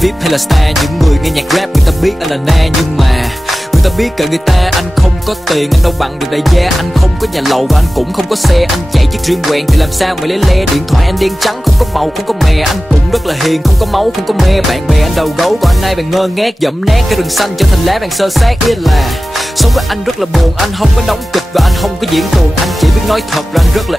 VIP hay là star Những người nghe nhạc rap người ta biết anh là na Nhưng mà Người ta biết cả người ta, anh không có tiền, Anh đâu bằng được đại gia, Anh không có nhà lầu và anh cũng không có xe, Anh chạy chiếc riêng quen thì làm sao mà lấy le Điện thoại anh đen trắng, không có màu, không có mè, Anh cũng rất là hiền, không có máu, không có mê Bạn bè anh đầu gấu còn anh nay bạn ngơ ngác Dậm nát cái rừng xanh trở thành lá vàng sơ sát Ý là Sống với anh rất là buồn, Anh không có đóng kịch và anh không có diễn tuồng, Anh chỉ biết nói thật là anh rất là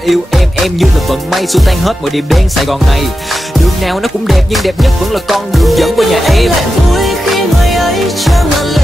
yêu em. Em như là vận may xua tan hết mọi điểm đen Sài Gòn này. Đường nào nó cũng đẹp nhưng đẹp nhất vẫn là con đường dẫn qua nhà em lại vui khi người ấy cho ngàn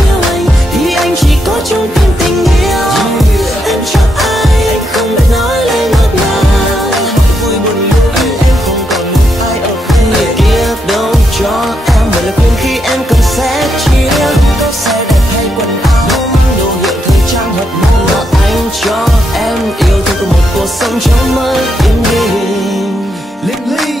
cho em yêu thương của một cuộc sống trong mơ yên bình.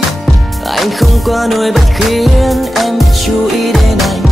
Anh không qua nổi bất khiến em chú ý đến anh.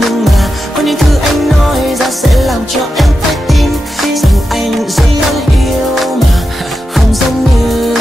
Nhưng mà có những thứ anh nói ra sẽ làm cho em phải tin rằng anh rất đáng yêu mà không giống như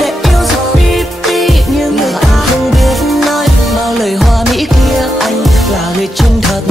để yêu rất bí bí như người ta anh không biết nói bao lời hoa mỹ kia. Anh là người chân thật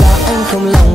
là anh không lòng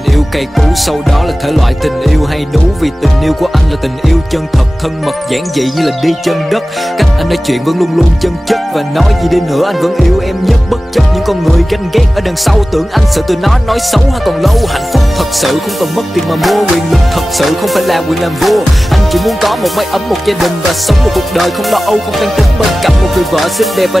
yêu. Cày cú Sau đó là thể loại tình yêu hay đú Vì tình yêu của anh là tình yêu chân thật, Thân mật, giản dị như là đi chân đất. Cách anh nói chuyện vẫn luôn luôn chân chất, Và nói gì đi nữa anh vẫn yêu em nhất Bất chấp những con người ganh ghét. Ở đằng sau Tưởng anh sợ tụi nó nói xấu hay còn lâu. Hạnh phúc thật sự không cần mất tiền mà mua Quyền lực thật sự không phải là quyền làm vua. Anh chỉ muốn có một mái ấm, một gia đình Và sống một cuộc đời không lo âu, không căng tính Bên cạnh một người vợ xinh đẹp và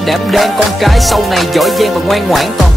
đảm đang Con cái. Sau này giỏi giang và ngoan ngoãn Còn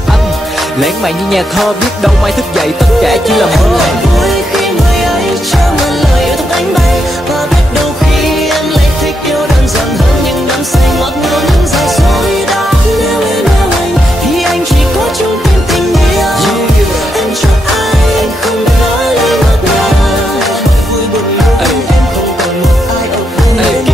lãng mạn như nhà thơ biết đâu mai thức dậy, tất cả chỉ là mơ lại vui khi người ấy cho ngàn lời yêu thương anh bay.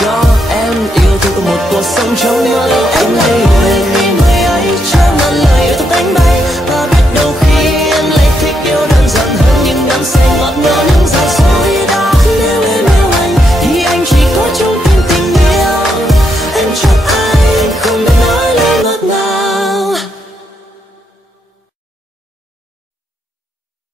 Cho em yêu thương của